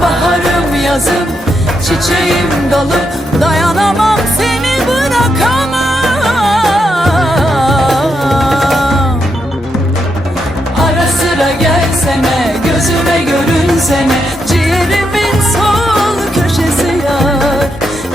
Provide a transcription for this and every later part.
Baharım yazım çiçeğim dolu Dayanamam seni bırakamam. Ara sıra gelsene gözüme görünsene. Ciğerimin sol köşesi yar.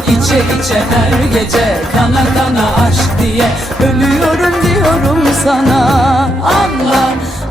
İçe içe her gece kana kana aşk diye Ölüyorum diyorum sana. Anla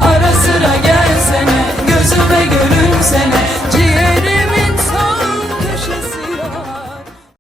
ara sıra gelsene gözüme görünsene.